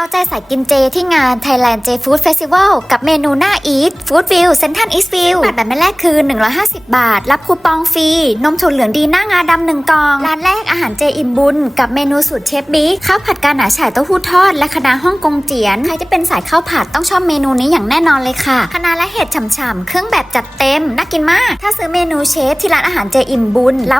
เอาใจใส่กินเจที่งาน Thailand J Food Festival กับเมนูหน้าอีท Food View Central East View บัตรแบบแม่แรกคือ 150 บาท รับคูปองฟรี นมถั่วเหลืองดีหน้างาดำหนึ่งกอง ร้านแรกอาหารเจอิ่มบุญ กับเมนูสูตรเชฟบิ๊กข้าวผัดกาหนาฉ่ายเต้าหู้ทอด และคณะน้าฮ่องกงเจียน ใครจะเป็นสายข้าวผัดต้องชอบเมนูนี้อย่างแน่นอนเลยค่ะ คณะและเห็ดฉ่ำๆ เครื่องแบบจัดเต็ม น่ากินมาก ถ้าซื้อเมนูเชฟที่ร้านอาหารเจอิ่มบุญ รั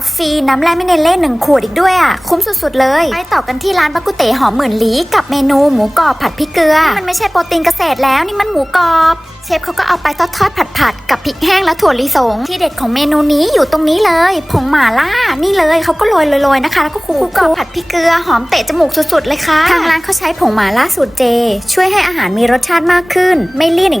บฟรีน้ำแร่ไมิเนเล่หนึ่งขวดอีกด้วยอะ คุ้มสุดๆเลย ไปต่อกันที่ร้านบักกุเตหอมหมื่นลีกับเมนูหมูกรอบผัดพริกเกลือนี่มันไม่ใช่โปรตีนเกษตรแล้วนี่มันหมูกรอบ เชฟเขาก็เอาไปทอดทอดผัดผัดๆกับพริกแห้งและถั่วลิสง ที่เด็ดของเมนูนี้อยู่ตรงนี้เลย ผงหม่าล่า นี่เลยเขาก็โรยโรยๆนะคะ แล้วก็คลุกๆกับผัดพริกเกลือหอมเตะจมูกสุดๆเลยค่ะ ทางร้านเขาใช้ผงหม่าล่าสูตรเจ ช่วยให้อาหารมีรสชาติมากขึ้น ไม่เลี่ยนอี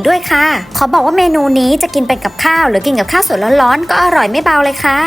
กด้วยค่ะ ขอบอกว่าเมนูนี้จะกินเป็นกับข้าว หรือกินกับข้าวสวยร้อนๆก็อร่อยไม่เบาเลยค่ะ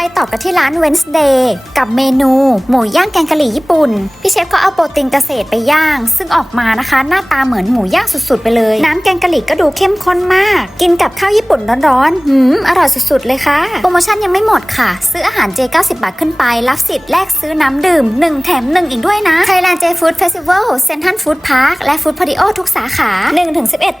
ไปต่อกันที่ร้าน Wednesday กับเมนู หมูย่างแกงกะหรี่ญี่ปุ่น พี่เชฟก็เอาโปรตีนเกษตรไปย่าง ซึ่งออกมานะคะ หน้าตาเหมือนหมูย่างสุดๆไปเลย น้ำแกงกะหรี่ก็ดูเข้มข้นมาก กินกับข้าวญี่ปุ่นร้อนๆหืมอร่อยสุดๆเลยค่ะ โปรโมชั่นยังไม่หมดค่ะ ซื้ออาหารเจ90 บาทขึ้นไป รับสิทธิ์แลกซื้อน้ำดื่ม 1 แถม 1 อีกด้วยนะ Thailand J Food Festival Central Food Park และ Food Patio ทุกสาขา 1-11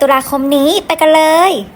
ตุลาคมนี้ไปกันเลย